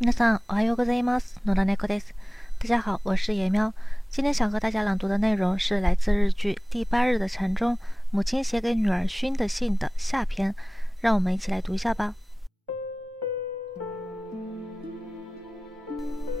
皆さん、おはようございます。野良猫です。大家好，我是野喵。今天想和大家朗读的内容是来自日剧《第八日的晨》中母亲写给女儿熏的信的下篇，让我们一起来读一下吧。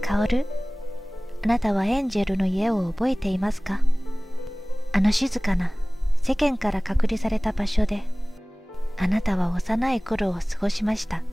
カオル、あなたはエンジェルの家を覚えていますか？あの静かな世間から隔離された場所であなたは幼い頃を過ごしました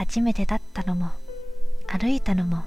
初めて立ったのも歩いたのも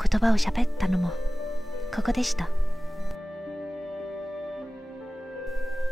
言葉を喋ったのもここでした。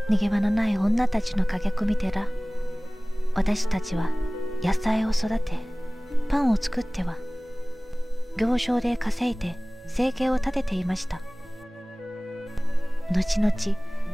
逃げ場のない女たちの駆け込み寺私たちは野菜を育てパンを作っては行商で稼いで生計を立てていました。後々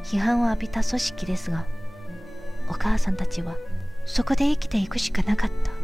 批判を浴びた組織ですがお母さんたちはそこで生きていくしかなかった。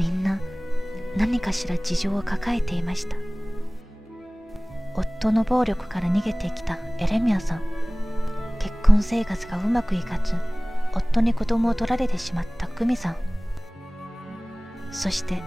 みんな何かしら事情を抱えていました。夫の暴力から逃げてきたエレミアさん。結婚生活がうまくいかず夫に子供を取られてしまった久美さん。そして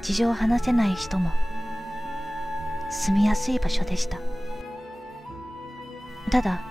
事情を話せない人も住みやすい場所でした。ただ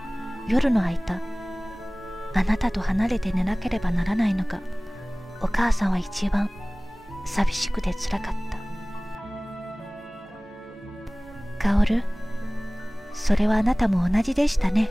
夜の間あなたと離れて寝なければならないのがお母さんは一番寂しくてつらかった。カオルそれはあなたも同じでしたね。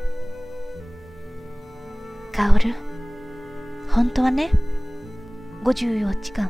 カオル本当はね54時間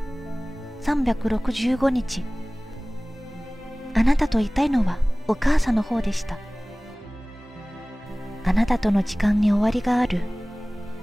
365日あなたといたいのはお母さんの方でした。あなたとの時間に終わりがある。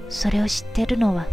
それを知ってるのは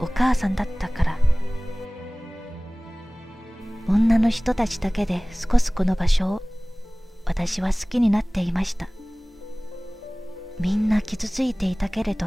お母さんだったから。女の人たちだけで過ごすこの場所を私は好きになっていました。みんな傷ついていたけれど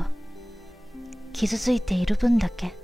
傷ついている分だけ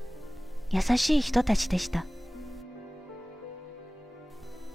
優しい人たちでした。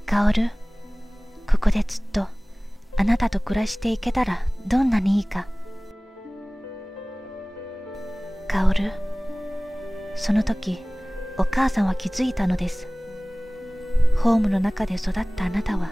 カオルここでずっとあなたと暮らしていけたらどんなにいいか。カオルその時お母さんは気づいたのです。ホームの中で育ったあなたは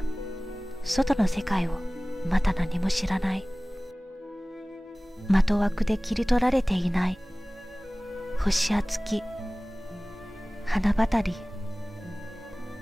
外の世界をまだ何も知らない。的枠で切り取られていない。星や月花渡り。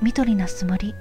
緑なす森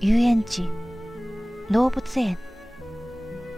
遊園地。動物園。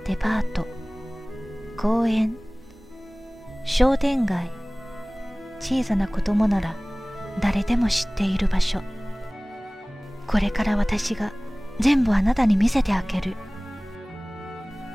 デパート。公園。商店街。小さな子供なら誰でも知っている場所。これから私が全部あなたに見せてあげる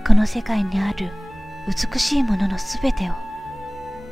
この世界にある美しいもののすべてを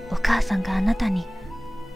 お母さんがあなたに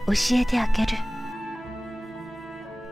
教えてあげる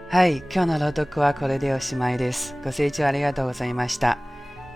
はい、今日の朗読はこれでおしまいです。ご清聴ありがとうございました。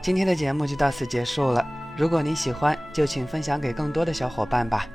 今天的节目就到此结束了。如果您喜欢，就请分享给更多的小伙伴吧。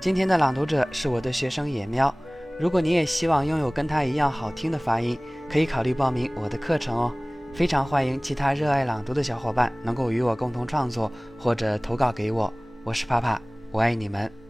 今天的朗读者是我的学生野喵。如果你也希望拥有跟他一样好听的发音，可以考虑报名我的课程哦。非常欢迎其他热爱朗读的小伙伴能够与我共同创作或者投稿给我。我是帕帕，我爱你们。